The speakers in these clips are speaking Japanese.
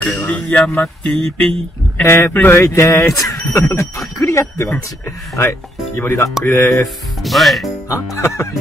栗山 TV、エブリデイパクリやってマジ。はい。いもりだ。栗でーす。おい、は？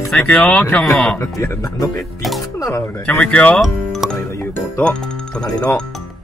さあ行くよ、今日も。いや、何のペって言ったんだろうね。今日も行くよ。隣のボーと、隣の、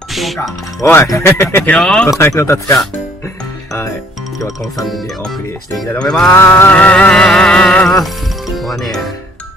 そうか。おい行くよ。隣の達也。はい。今日はこの3人でお送りしていきたいと思いまーす。今日はね、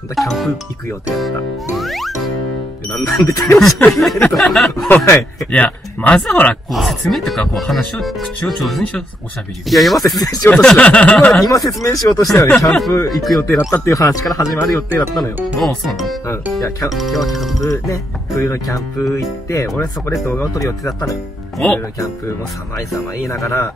本当はキャンプ行く予定だった。なんなんで対応してくれると。おい。いや、まずほら、こう説明とか、こう話を、口を上手にしよう、おしゃべり。いや、今説明しようとした。今、今説明しようとしたよね。キャンプ行く予定だったっていう話から始まる予定だったのよ。おう、そうなのうん。いや、キャン、今日はキャンプね、冬のキャンプ行って、俺はそこで動画を撮る予定だったのよ。お冬のキャンプも寒い寒いながら、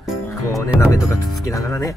こうね、鍋とかつつきながらね、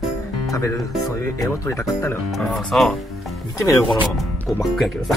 食べる、そういう絵を撮りたかったのよ。ああ、そう見てみろよ、この、こう真っ暗やけどさ。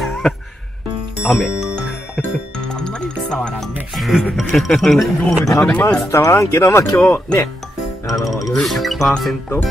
雨。あんまり伝わらんね。あん。ま伝わらんけど、まあ今日ね、あの、夜100%降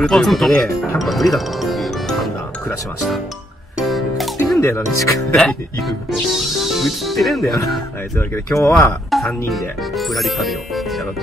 るということで、キャンプは無理だという判断を下しました。映ってるんだよな、西君。え言う映ってるんだよな。はい、というわけで今日は3人でぶらり旅をやろうと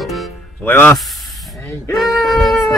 思います。はい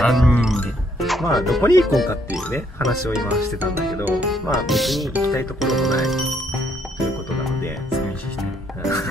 何人で。まあ、どこに行こうかっていうね、話を今してたんだけど、まあ別に行きたいところもない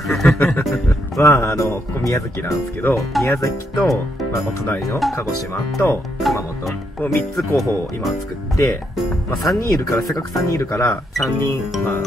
まあ、あの、ここ宮崎なんですけど、宮崎と、まあ、お隣の鹿児島と熊本、この3つ候補を今作って、まあ、3人いるから、せっかく3人いるから、3人、ま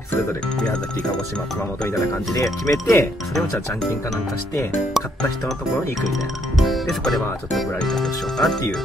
あ、それぞれ宮崎、鹿児島、熊本みたいな感じで決めて、それをじゃあじゃんけんかなんかして、買った人のところに行くみたいな。で、そこでまあ、ちょっとぶらり旅をしようかなっていう。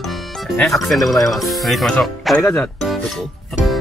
作戦でございます。それ行きましょう。誰がじゃあ、どこ？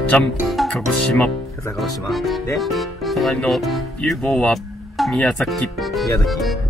じゃん、鹿児島。鹿児島。で、隣の有望は宮崎。宮崎。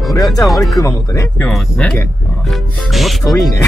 俺は、じゃあ俺熊本ね。今もですね。オッケー熊本遠いね。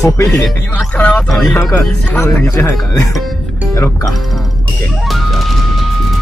遠いね。今からは遠いよ。今から、2時半だ2時から。半やからね。やろっか。オッケー。じゃあ、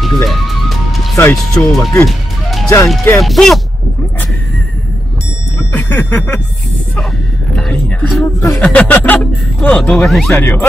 行くぜ。最初はグー、じゃんけんぽんだいいな。もう動画編集あるよ。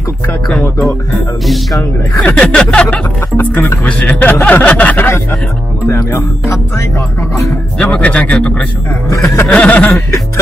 にこっから熊本、あの、2時間ぐらいかかる。つくのこしい。熊本やめよう。カットインか、ここ。じゃあもう一回じゃんけんのところでしょ。と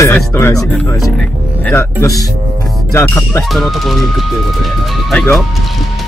りあえず、とりあえず、とりあえず。じゃあ、よし。じゃあ、勝った人のところに行くっていうことで。はいいくよ。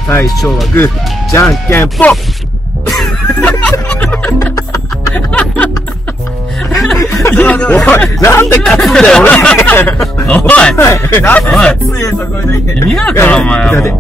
最初はグー、じゃんけんぽん俺。おいなんで強いところで。意味がわからん、お前だっては。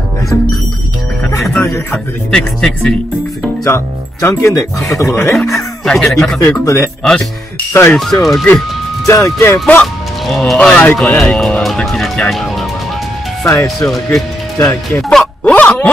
大丈夫。勝手に。テイク、テイク3。じゃあ、じゃんけんで勝ったところね。じゃんけんで勝った行くということで、よし。最初はグー、じゃんけんぽんおー、ああいこいこねあいこドキドキあいこ最初はグー、じゃんけんぽんお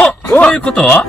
おということは？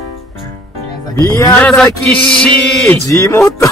宮崎市地元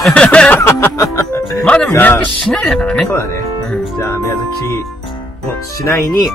まあでも宮崎市内だからね。そうだね。うん。じゃあ、宮崎市の市内に、今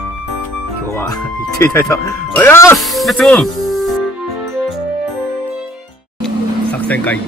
日は 行ってみたいと思いますレッツゴー作戦会議。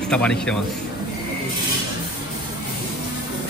スタバに来てます。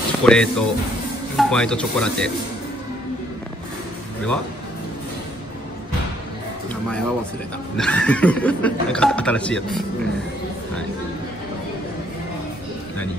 チョコレート、ホワイトチョコラテ。これは？名前は忘れた。なんか新しいやつ。はい。何？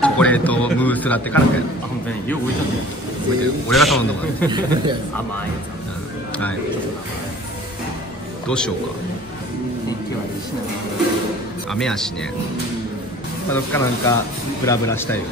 チョコレートムースラテからね。あ、本当に。よく置いたんだよ。覚えてる俺が頼んだもん。甘いやつ。はい。どうしようか。雨やしね。まあ、どっかなんか、ブラブラしたいよね。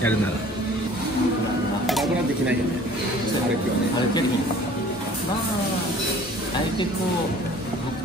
やるなら。ブラブラできないよね。歩きはね。あれ、テレビまあ、あえてこう、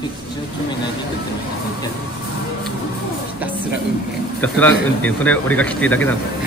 目的地を決めないでいくっていうのがひたすら運転。ひたすら運転、それ俺が規定だけなんだよ。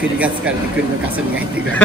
栗が疲れて栗のガソリンが入ってくる。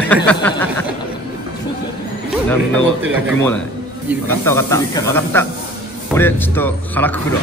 何の得もない。分かった分かった。分かった。俺、ちょっと腹くくるわ。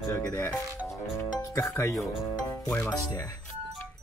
というわけで、企画会議を終えまして、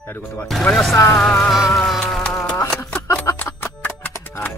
やることが決まりました はい。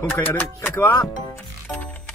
今回やる企画は、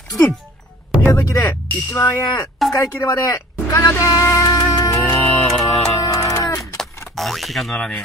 ズドン宮崎で1万円使い切るまで完了でおー。マジが乗らね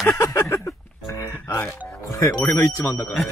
え はい。これ、俺の一番だからね。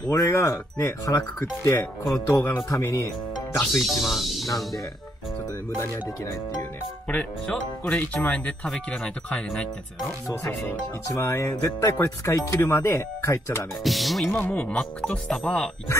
俺がね、腹くくって、この動画のために出す一番なんで、ちょっとね、無駄にはできないっていうね。これでしょ？これ1万円で食べきらないと帰れないってやつやろ？そうそうそう。1万円、絶対これ使い切るまで帰っちゃダメ。でも今もうマックとスタバ行っ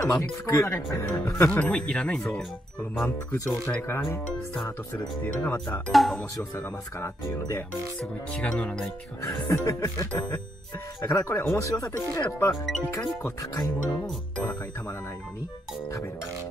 て 満腹。もうもういらないんだそうけど。。この満腹状態からね、スタートするっていうのがまた面白さが増すかなっていうので、すごい気が乗らないピカピカです。だからこれ面白さ的にはやっぱ、いかにこう高いものをお腹にたまらないように食べるかっていう、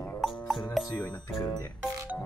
それが重要になってくるんで。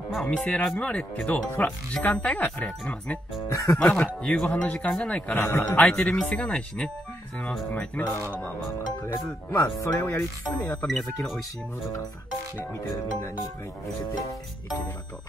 まあお店選びもあれやけど、ほら、時間帯があれやけどね、まずね。まだほら、夕ご飯の時間じゃないから、ほら、空いてる店がないしね。それも踏まえてねまあ。まあまあまあまあ、とりあえず、まあそれをやりつつね、やっぱ宮崎の美味しいものとかをさ、ね、見てるみんなに見せていければと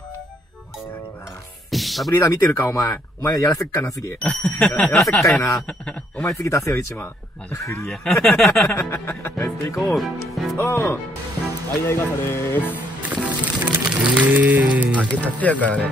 思っております。サブリーダー見てるかお前。お前やらせっかな次。や やらせっかいな。お前次出せよ一万。マジフリー や。やっていこう。うん。あいあい傘でーす。え揚げたてやからね。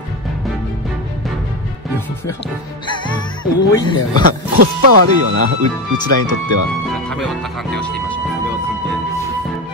多いんだよね。コスパ悪いよな、う、うちらにとっては。食べ終わった鑑定をしてみましょう。それを聞いて。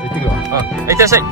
行ってくるわ。あ、いってらっしゃい。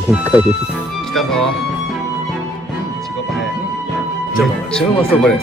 来たぞ。いちごパフェ。めっちゃうまそう、これ。